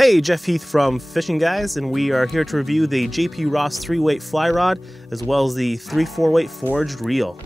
Hey, Jeff Heath from Fishing Guys, and we are here to review the JP Ross 3-weight fly rod, as well as the 3-4 weight forged reel.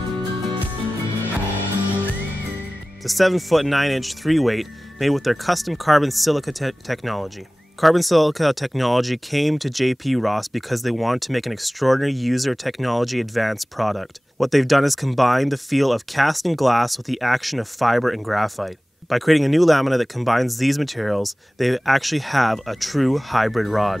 A 7 foot 9 inch 3 weight made with their custom carbon silica te technology. Carbon silica technology came to JP Ross because they wanted to make an extraordinary user technology advanced product. What they've done is combine the feel of casting glass with the action of fiber and graphite. By creating a new lamina that combines these materials, they actually have a true hybrid rod.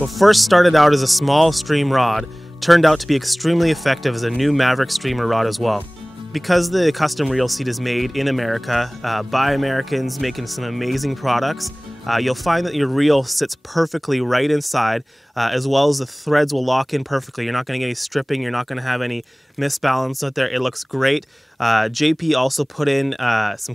What first started out as a small stream rod turned out to be extremely effective as a new Maverick streamer rod as well. Because the custom reel seat is made in America uh, by Americans making some amazing products, uh, you'll find that your reel sits perfectly right inside, uh, as well as the threads will lock in perfectly. You're not going to get any stripping, you're not going to have any misbalance out there. It looks great. Uh, JP also put in uh, some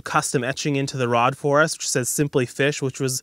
custom etching into the rod for us, which says Simply Fish, which was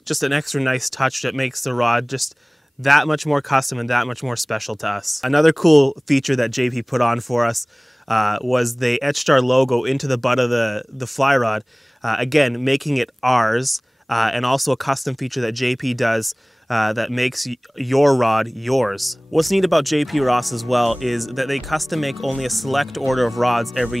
just an extra nice touch that makes the rod just that much more custom and that much more special to us. Another cool feature that JP put on for us uh, was they etched our logo into the butt of the, the fly rod, uh, again, making it ours, uh, and also a custom feature that JP does uh, that makes your rod yours. What's neat about JP Ross as well is that they custom make only a select order of rods every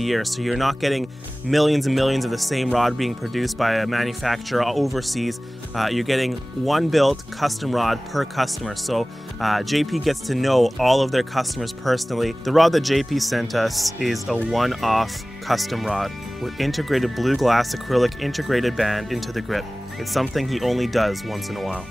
year, so you're not getting millions and millions of the same rod being produced by a manufacturer overseas. Uh, you're getting one built custom rod per customer. So uh, JP gets to know all of their customers personally. The rod that JP sent us is a one-off custom rod with integrated blue glass acrylic integrated band into the grip. It's something he only does once in a while.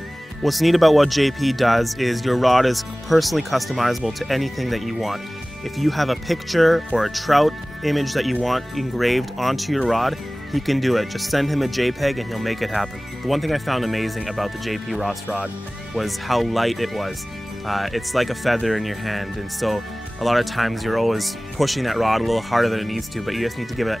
What's neat about what JP does is your rod is personally customizable to anything that you want. If you have a picture or a trout image that you want engraved onto your rod, he can do it. Just send him a JPEG and he'll make it happen. The one thing I found amazing about the JP Ross rod was how light it was. Uh, it's like a feather in your hand, and so a lot of times you're always pushing that rod a little harder than it needs to, but you just need to give it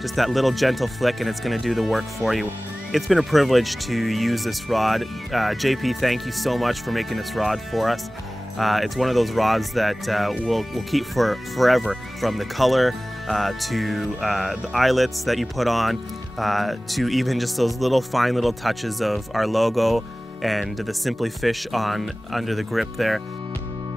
just that little gentle flick and it's gonna do the work for you. It's been a privilege to use this rod. Uh, JP, thank you so much for making this rod for us. Uh, it's one of those rods that uh, we'll, we'll keep for forever, from the color uh, to uh, the eyelets that you put on, uh, to even just those little fine little touches of our logo and the Simply Fish on under the grip there.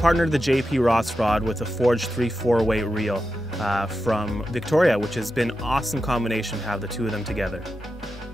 Partnered the JP Ross rod with a forged 3-4 weight reel uh, from Victoria, which has been an awesome combination to have the two of them together.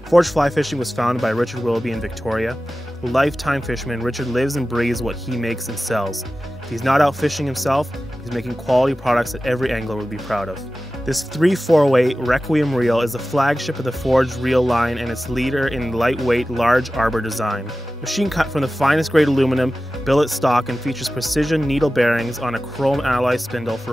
Forged Fly Fishing was founded by Richard Willoughby in Victoria. A lifetime fisherman, Richard lives and breathes what he makes and sells. He's not out fishing himself, he's making quality products that every angler would be proud of. This 3-4 weight Requiem reel is the flagship of the Forge reel line and its leader in lightweight, large arbor design. Machine cut from the finest grade aluminum, billet stock, and features precision needle bearings on a chrome alloy spindle for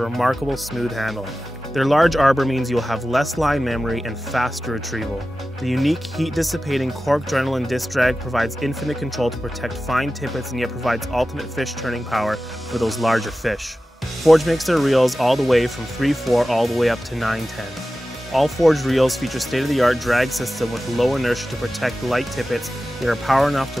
remarkable smooth handling. Their large arbor means you'll have less line memory and faster retrieval. The unique heat-dissipating cork adrenaline disc drag provides infinite control to protect fine tippets and yet provides ultimate fish turning power for those larger fish. Forge makes their reels all the way from 3-4 all the way up to 9-10. All Forge reels feature state-of-the-art drag system with low inertia to protect light tippets that are power enough to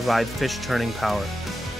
provide fish turning power.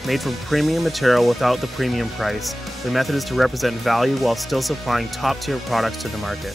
Made from premium material without the premium price, the method is to represent value while still supplying top-tier products to the market.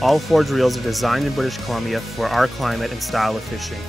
All Forge reels are designed in British Columbia for our climate and style of fishing.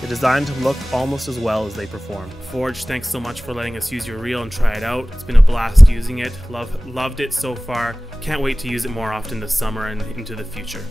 They're designed to look almost as well as they perform. Forge, thanks so much for letting us use your reel and try it out. It's been a blast using it. Love, loved it so far. Can't wait to use it more often this summer and into the future.